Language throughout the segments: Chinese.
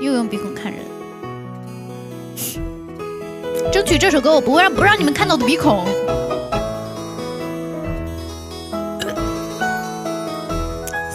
又用鼻孔看人，争取这首歌我不会让不让你们看到的鼻孔。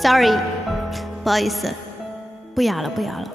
Sorry，不好意思，不哑了不哑了，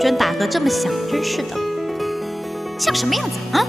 居然打嗝这么响，真是的，像什么样子啊？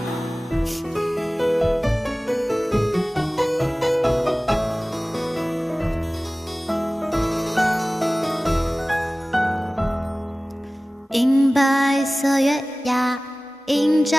银白色月牙映照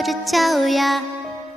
着脚丫，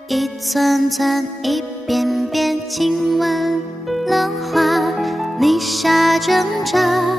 一寸寸一遍遍亲吻浪花，泥沙挣扎，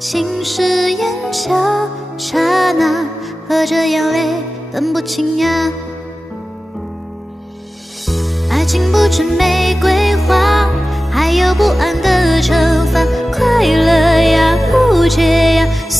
青石眼角刹那，合着眼泪分不清呀。爱情不止玫瑰花，还有不安的惩罚，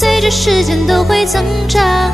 随着时间都会增长，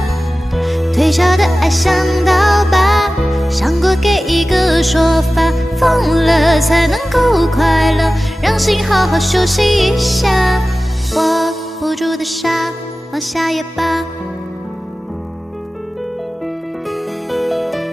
退潮的爱像刀疤，想过给一个说法，疯了才能够快乐，让心好好休息一下。握不住的沙，放下也罢。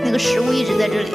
那个食物一直在这里，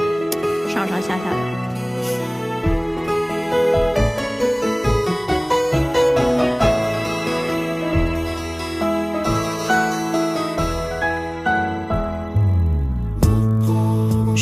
上上下下的。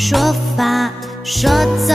说法说走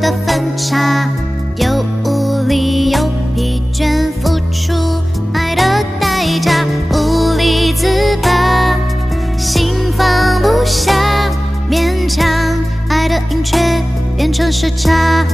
的分岔，有无力有疲倦，付出爱的代价，无力自拔，心放不下，勉强爱的瘾却变成时差。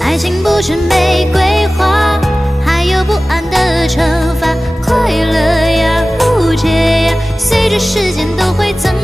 爱情不是玫瑰花，还有不安的惩罚，快乐呀，不解呀，随着时间都会增。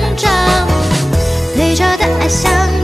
爱上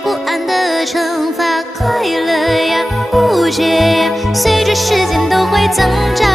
不安的惩罚。快乐呀，误解呀，随着时间都会增长。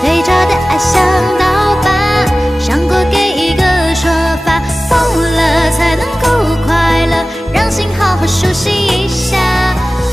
退潮的爱想到吧，想过给一个说法，疯了才能够快乐，让心好好休息一下。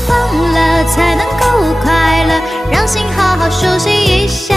疯了才能够快乐，让心好好休息一下。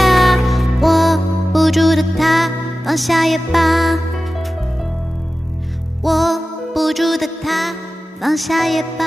握不住的他，放下也罢。我住的他，放下也罢。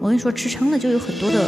我跟你说，吃撑了就有很多的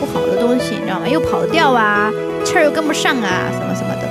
不好的东西，你知道吗？又跑调啊，气儿又跟不上啊，什么什么的。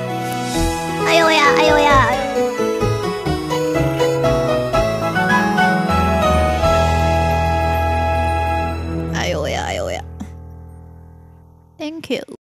哎呦呀，哎呦呀，哎呦。哎呦呀，哎呦呀。thank you。